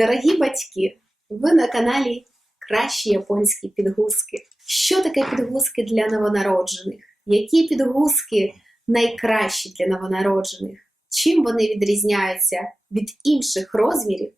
Дорогі батьки, ви на каналі Кращі японські підгузки. Що таке підгузки для новонароджених? Які підгузки найкращі для новонароджених? Чим вони відрізняються від інших розмірів?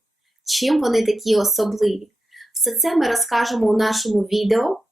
Чим вони такі особливі? Все це ми розкажемо у нашому відео.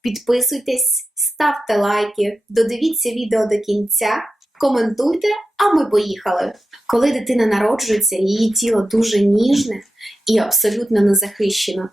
Підписуйтесь, ставте лайки, додивіться відео до кінця, коментуйте, а ми поїхали. Коли дитина народжується, її тіло дуже ніжне і абсолютно незахищено.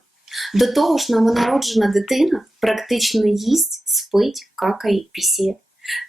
До того ж, новонароджена дитина практично їсть, спить, какає, пісє.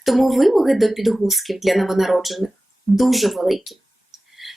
Тому вимоги до підгузків для новонароджених дуже великі.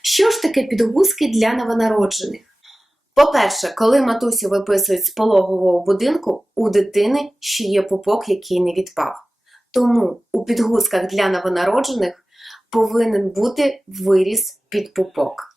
Що ж таке підгузки для новонароджених? По-перше, коли матусю виписують з пологового будинку, у дитини ще є пупок, який не відпав. Тому у підгузках для новонароджених повинен бути виріз під пупок.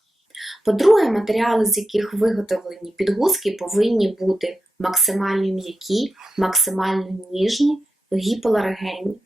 По-друге, матеріали, з яких виготовлені підгузки, повинні бути максимально м'які, максимально ніжні, гіпоалергенні.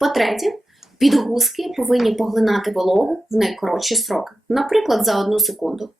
По-третє, підгузки повинні поглинати вологу в найкоротші строки, наприклад, за одну секунду.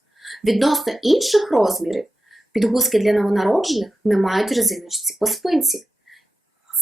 Відносно інших розмірів, підгузки для новонароджених не мають резиночці по спинці.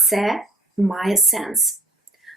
Це має сенс.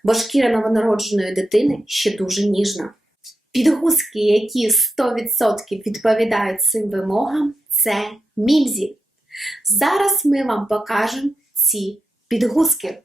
Бо шкіра новонародженої дитини ще дуже ніжна. Підгузки, які 100% відповідають цим вимогам, це мімзі. Зараз ми вам покажемо ці підгузки.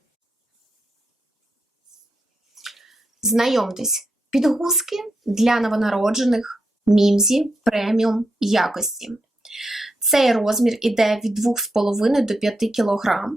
Знайомтесь, підгузки для новонароджених мімзі преміум якості. Цей розмір іде від 2,5 до 5 кг,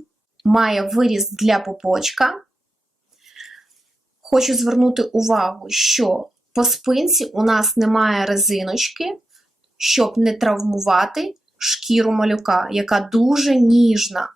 має виріз для пупочка. Хочу звернути увагу, що по спинці у нас немає резиночки, щоб не травмувати шкіру малюка, яка дуже ніжна.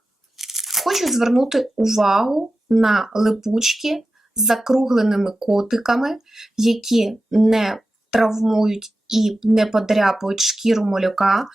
Хочу звернути увагу на липучки з закругленими котиками, які не травмують і не подряпують шкіру малюка.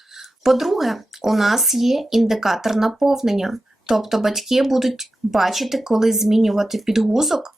По-друге, у нас є індикатор наповнення, тобто батьки будуть бачити, коли змінювати підгузок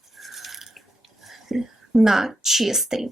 на чистий.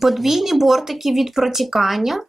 Подвійні бортики від протікання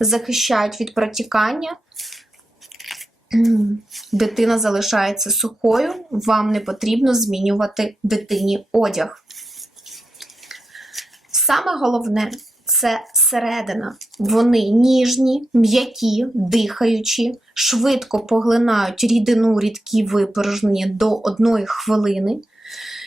захищають від протікання. Дитина залишається сухою, вам не потрібно змінювати дитині одяг. Саме головне це середина. Вони ніжні, м'які, дихаючі, швидко поглинають рідину рідкі випорожнення до одної хвилини.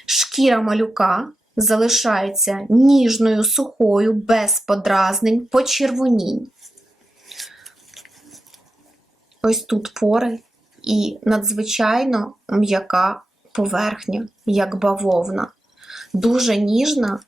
Шкіра малюка залишається ніжною, сухою, без подразнень, почервонінь. Ось тут пори і надзвичайно м'яка поверхня, як бавовна, дуже ніжна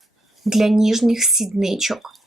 для ніжних сідничок.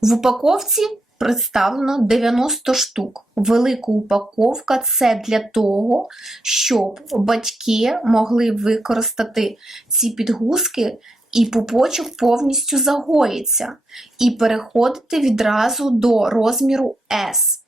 В упаковці представлено 90 штук. Велика упаковка це для того, щоб батьки могли використати ці підгузки, і пупочок повністю загоїться, і переходити відразу до розміру S.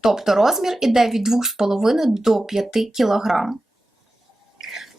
Тобто розмір іде від 2,5 до 5 кг.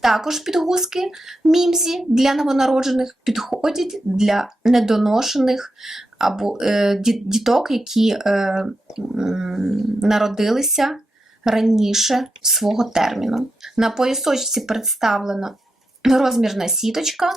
Також підгузки мімзі для новонароджених підходять для недоношених або е, діток, які е, м, народилися раніше свого терміну. На поясочці представлена розмірна сіточка.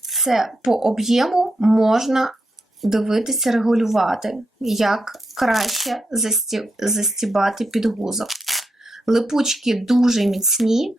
Це по об'єму можна дивитися, регулювати, як краще застібати підгузок. Липучки дуже міцні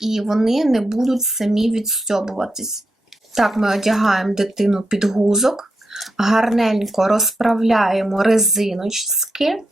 і вони не будуть самі відстьобуватись. Так, ми одягаємо дитину під гузок, гарненько розправляємо резиночки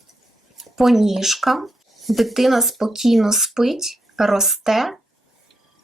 по ніжкам. Дитина спокійно спить, росте,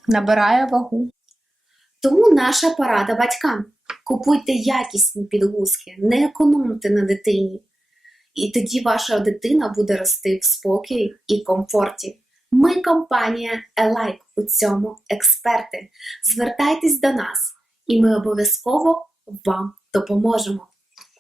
набирає вагу. Тому наша порада батькам: купуйте якісні підгузки, не економте на дитині. І тоді ваша дитина буде рости в спокій і комфорті. Ми компанія Елайк у цьому експерти. Звертайтесь до нас, і ми обов'язково вам допоможемо.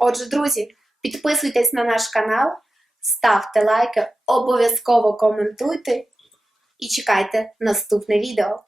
Отже, друзі, підписуйтесь на наш канал, ставте лайки, обов'язково коментуйте і чекайте наступне відео.